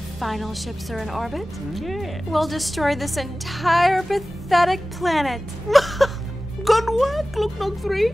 once our final ships are in orbit, hmm? Yeah. we'll destroy this entire pathetic planet. Good work, Look Nook 3.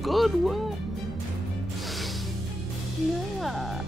Good work. Yeah.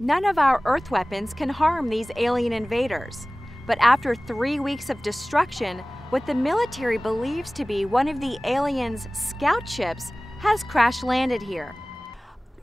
None of our Earth weapons can harm these alien invaders. But after three weeks of destruction, what the military believes to be one of the aliens' scout ships has crash landed here.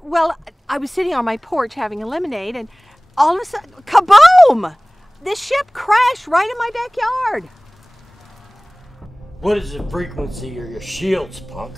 Well, I was sitting on my porch having a lemonade, and all of a sudden, kaboom! This ship crashed right in my backyard. What is the frequency of your shields, punk?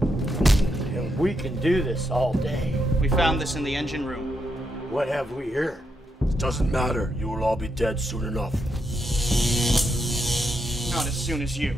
And we can do this all day. We found this in the engine room. What have we here? It doesn't matter. You will all be dead soon enough. Not as soon as you.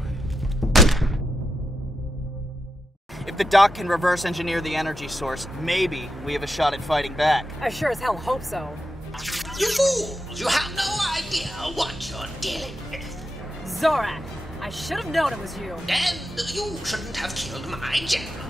If the doc can reverse engineer the energy source, maybe we have a shot at fighting back. I sure as hell hope so. You fools! You have no idea what you're dealing with. Zorak, I should have known it was you. And you shouldn't have killed my general.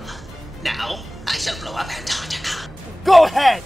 Now, I shall blow up Antarctica. Go ahead.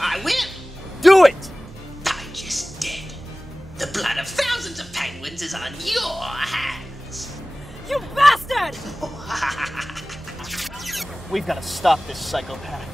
I will. Do it. I just did. The blood of thousands of penguins is on your hands. You bastard! We've got to stop this psychopath.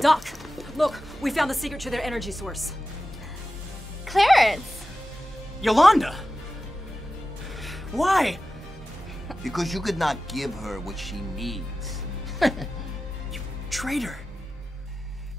Doc, look, we found the secret to their energy source. Clarence! Yolanda! Why? Because you could not give her what she needs. You traitor.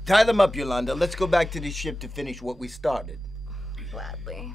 Tie them up, Yolanda. Let's go back to the ship to finish what we started. Gladly.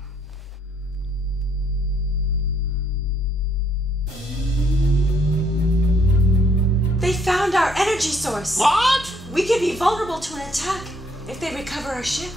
They found our energy source. What? We could be vulnerable to an attack if they recover our ship.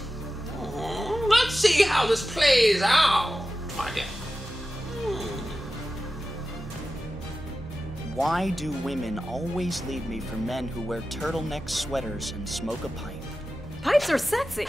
Hmm, Let's see how this plays out, my dear. Why do women always leave me for men who wear turtleneck sweaters and smoke a pipe? Pipes are sexy.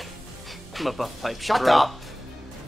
I'm above pipe. Shut bro. up!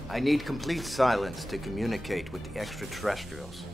I need complete silence to communicate with the extraterrestrials.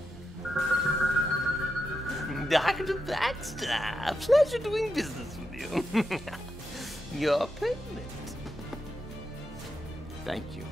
Dr. Baxter, pleasure doing business with you. Your payment. Thank you.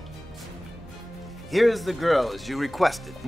Here is the girl as you requested.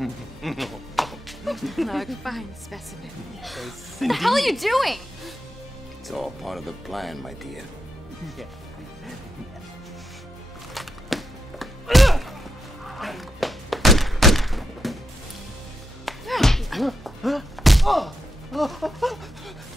Look, fine specimen. What the hell are you doing? It's all part of the plan, my dear.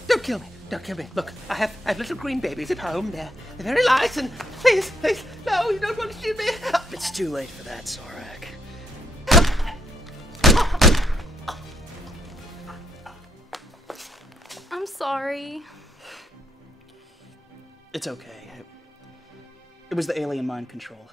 Don't kill me. Don't kill me. Look, I have, I have little green babies at home. They're, they're very nice and please, please, no, you don't want to shoot me. It's too late for that, Zorak. I'm sorry. It's okay. It was the alien mind control.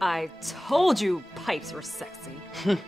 I told you pipes were sexy.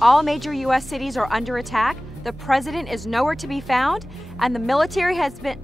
All major U.S. cities are under attack, the president is nowhere to be found, and the military has been.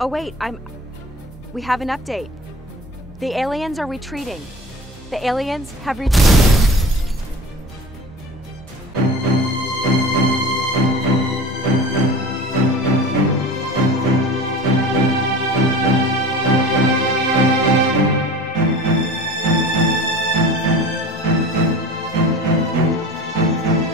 Oh, wait, I'm. We have an update. The aliens are retreating. The aliens have retreated.